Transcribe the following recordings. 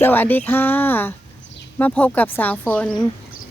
สวัสดีค่ะ มาพบกับสาวฝน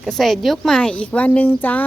เกษตรยุคใหม่อีกวันหนึ่งจ้า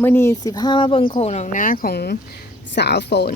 มื่อนี้สิบห้ามาเบิงโคงหนองนาของสาวฝน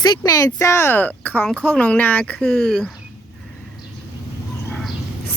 ซิกเนเจอร์ของโคกหนองนาคือ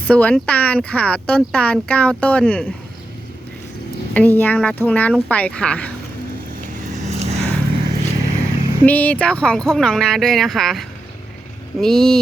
สวนตาลค่ะ ต้นตาลเก้าต้น อันนี้ยางรัดทงนาลงไปค่ะ มีเจ้าของโคกหนองนาด้วยนะคะ นี่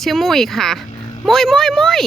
ชื่อมุยค่ะ มุยมุยมุย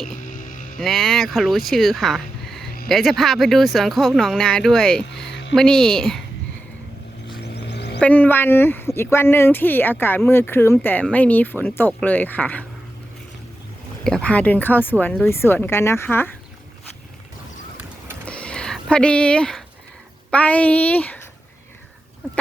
นะเขารู้ชื่อค่ะ เดี๋ยวจะพาไปดูสวนโคกหนองนาด้วยเมื่อนี้เป็นวันอีกวันหนึ่งที่อากาศมืดครึ้มแต่ไม่มีฝนตกเลยค่ะ เดี๋ยวพาเดินเข้าสวนลุยสวนกันนะคะ พอดีไป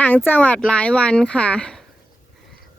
ต่างจังหวัดหลายวันค่ะ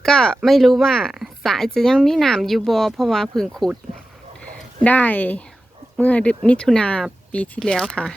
ก็ไม่รู้ว่า สายจะยังมีน้ำอยู่บอเพราะว่าพึ่งขุด ได้เมื่อมิถุนาปีที่แล้วค่ะ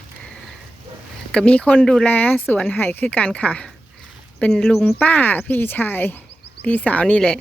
ก็มีคนดูแลสวนไห่คือกันค่ะ เป็นลุงป้าพี่ชาย พี่สาวนี่แหละ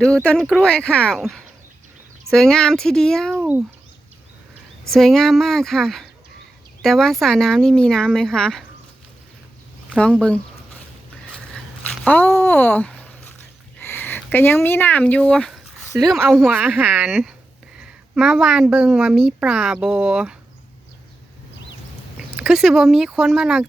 ดูต้นกล้วยค่ะ สวยงามทีเดียว สวยงามมากค่ะ แต่ว่าสระน้ำนี่มีน้ำไหมคะลองเบิงโอ้ ก็ยังมีน้ำอยู่ ลืมเอาหัวอาหาร มาวานเบิงว่ามีปลาโบ คือสิบ่มีคนมาลัก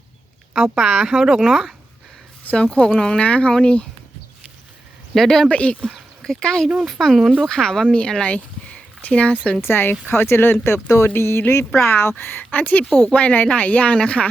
เอาปลาเฮาดอกเนาะสวนโขกหนองนาเฮานี่ เดี๋ยวเดินไปอีก ใกล้ๆนู่นฝั่งนู้นดูค่ะว่ามีอะไร ที่น่าสนใจเขาจเจริญเติบโตดีหรือเปล่า อันที่ปลูกไว้หลาย ๆ อย่างนะคะ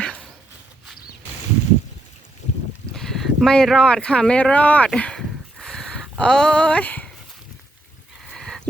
ไม่รอดค่ะไม่รอด โอ้ย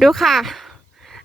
ดูค่ะ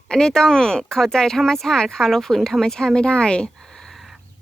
อันนี้ต้องเข้าใจธรรมชาติค่ะ เราฝืนธรรมชาติไม่ได้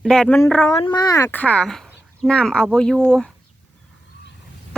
แดดมันร้อนมากค่ะ น้ำเอาบอยู่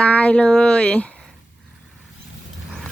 ตายเลย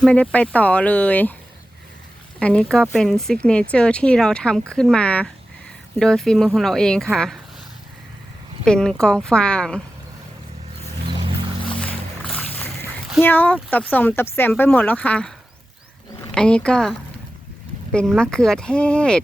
ไม่ได้ไปต่อเลย อันนี้ก็เป็นซิกเนเจอร์ที่เราทำขึ้นมา โดยฝีมือของเราเองค่ะ เป็นกองฟาง เหี่ยวตับสมตับแสมไปหมดแล้วค่ะ อันนี้ก็เป็นมะเขือเทศ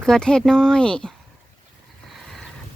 เขือเทศน้อย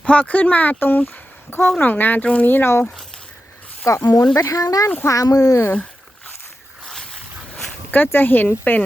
พอขึ้นมาตรงโคกหนองนาตรงนี้เราเกาะหมุนไปทางด้านขวามือ ก็จะเห็นเป็น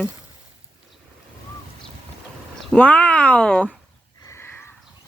ว้าว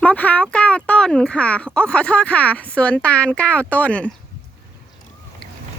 มะพร้าวเก้าต้นค่ะ โอ้ขอโทษค่ะ สวนตาลเก้าต้น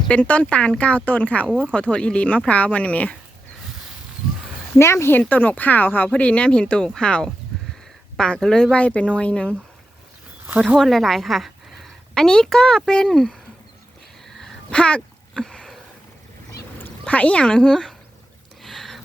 เป็นต้นตาลเก้าต้นค่ะโอ้ขอโทษอีหลีมะพร้าววันนี้แม่แนมเห็นต้นมะพร้าวค่ะพอดีแนมเห็นต้นมะพร้าวปากก็เลยไหวไปหน่อยนึงขอโทษหลาย ๆ ค่ะ อันนี้ก็เป็น ผัก ผักอีกอย่างหนึงฮึ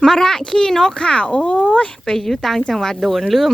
มะระขี้นกค่ะ โอ้ยไปอยู่ต่างจังหวัดโดนลืม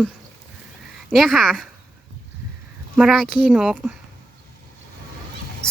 เนี่ยค่ะมะระขี้นก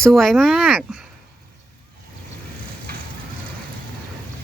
สวยมาก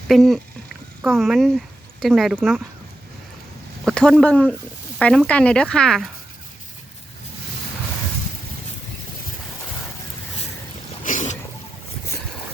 เป็นกล่องมันจังใดดุกเนาะอดทนเบิงไปน้ำกันเลยเด้อค่ะ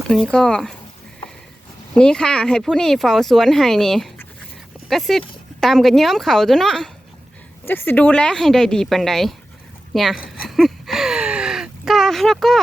อันนี้ก็ นี่ค่ะ ให้ผู้นี่เฝ้าสวนให้นี่ก็สิตามกันเยิ้มเขาตัวเนาะจักสิดูแลให้ได้ดีปันใดเนี่ยก็แล้วก็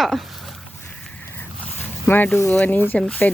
มาดูอันนี้จะเป็น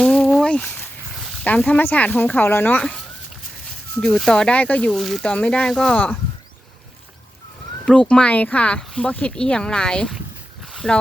อ้ย ตามธรรมชาติของเขาแล้วเนาะ อยู่ต่อได้ก็อยู่ อยู่ต่อไม่ได้ก็ ปลูกใหม่ค่ะบ่คิดอีหยังหลาย เรา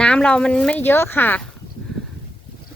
น้ำเรามันไม่เยอะค่ะ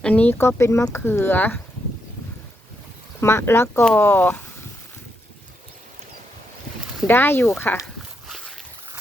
อันนี้ก็เป็นมะเขือ มะละกอ ได้อยู่ค่ะ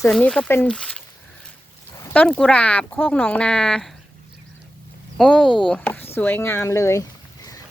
ส่วนนี้ก็เป็นต้นกุหลาบโคกหนองนา โอ้ สวยงามเลย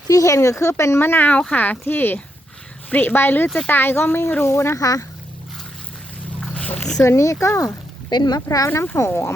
ที่เห็นก็คือเป็นมะนาวค่ะ ที่ปริใบหรือจะตายก็ไม่รู้นะคะ ส่วนนี้ก็เป็นมะพร้าวน้ำหอม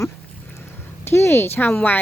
ที่ชำไว้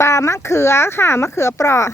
ป่ามะเขือค่ะ มะเขือเปราะ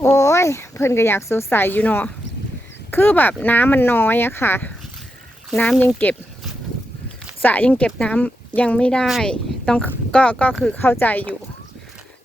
โอ้ย เพิ่นก็อยากสดใสอยู่เนาะคือแบบน้ำมันน้อยอะค่ะ น้ำยังเก็บ สระยังเก็บน้ำยังไม่ได้ ต้องก็ก็คือเข้าใจอยู่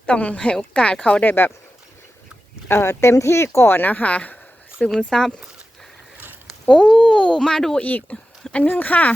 ต้องให้โอกาสเขาได้แบบเอ่อเต็มที่ก่อนนะคะ ซึมซับโอ้มาดูอีก อันนึงค่ะ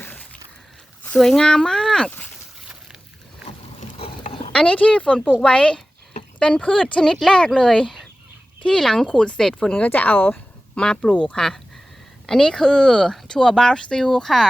สวยงามมาก อันนี้ที่ฝนปลูกไว้ เป็นพืชชนิดแรกเลย ที่หลังขูดเสร็จฝนก็จะเอามาปลูกค่ะ อันนี้คือถั่วบราซิลค่ะ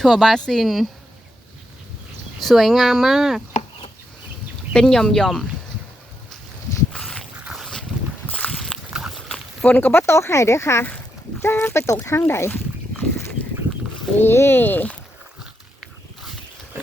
ถั่วบาซิลสวยงามมาก เป็นหย่อมๆฝนก็บ่ตกให้เด้วยค่ะ จ้าไปตกทางใดนี่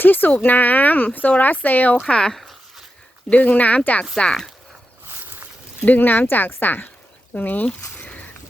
ที่สูบน้ำโซลาร์เซลล์ค่ะ ดึงน้ำจากสระดึงน้ำจากสระตรงนี้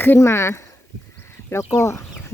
ขึ้นมา แล้วก็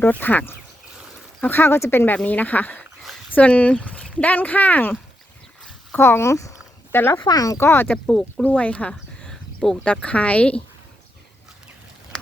รดผัก ข้างๆก็จะเป็นแบบนี้นะคะ ส่วนด้านข้างของแต่ละฝั่งก็จะปลูกกล้วยค่ะ ปลูกตะไคร้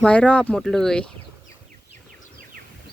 ไว้รอบหมดเลย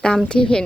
ตามที่เห็น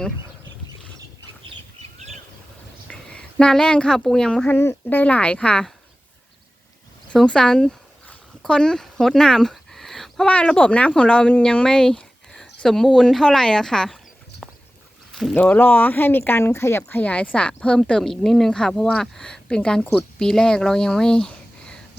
นาแรงค่ะปลูกยังไม่ทันได้หลายค่ะ สงสารคนหดน้ำเพราะว่าระบบน้ำของเรามันยังไม่สมบูรณ์เท่าไหร่อะค่ะ เดี๋ยวรอให้มีการขยับขยายสระเพิ่มเติมอีกนิดนึงค่ะ เพราะว่าเป็นการขุดปีแรกเรายังไม่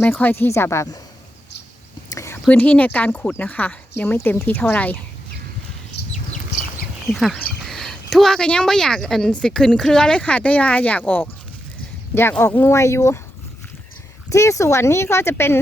ไม่ค่อยที่จะแบบ พื้นที่ในการขุดนะคะ ยังไม่เต็มที่เท่าไหร่นี่ค่ะ ทั่วก็ยังไม่อยากอันสิขึ้นเครือเลยค่ะ แต่ว่าอยากออก อยากออกหน่วยอยู่ ที่สวนนี่ก็จะเป็น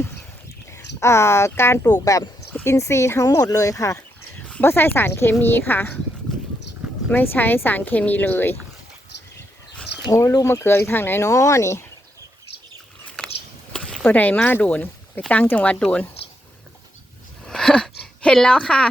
การปลูกแบบอินทรีย์ทั้งหมดเลยค่ะไม่ใส่สารเคมีค่ะ ไม่ใช้สารเคมีเลย โอ้ลูกมะเขืออยู่ทางไหนเนาะนี่ก็ได้มาโดน ไปตั้งจังหวัดโดน เห็นแล้วค่ะ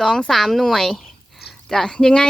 สองสามหน่วยจะยังไง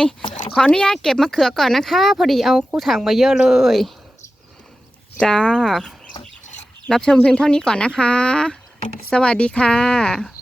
ขออนุญาตเก็บมะเขือก่อนนะคะ พอดีเอาคู่ถังมาเยอะเลย จ้า รับชมเพียงเท่านี้ก่อนนะคะ สวัสดีค่ะ